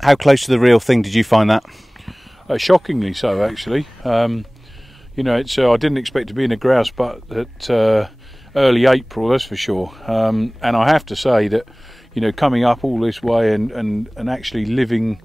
How close to the real thing did you find that? Uh, shockingly so, actually. Um, you know, it's uh, I didn't expect to be in a grouse, but at uh, early April, that's for sure. Um, and I have to say that, you know, coming up all this way and, and, and actually living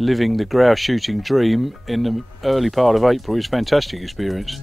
living the grouse shooting dream in the early part of April is a fantastic experience.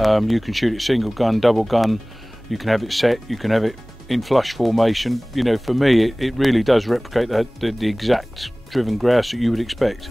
Um, you can shoot it single gun, double gun. You can have it set. You can have it in flush formation. You know, for me, it, it really does replicate the, the, the exact driven grouse that you would expect.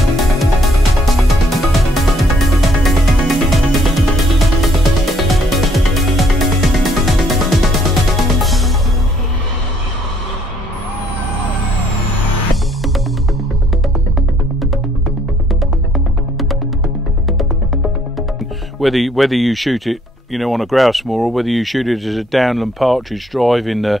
Whether you, whether you shoot it you know on a grouse moor or whether you shoot it as a downland partridge drive in the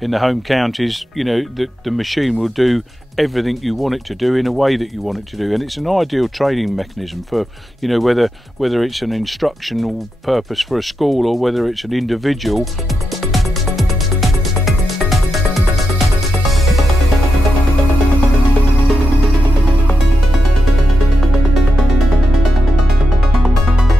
in the home counties you know the, the machine will do everything you want it to do in a way that you want it to do. And it's an ideal training mechanism for you know whether whether it's an instructional purpose for a school or whether it's an individual